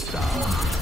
stop.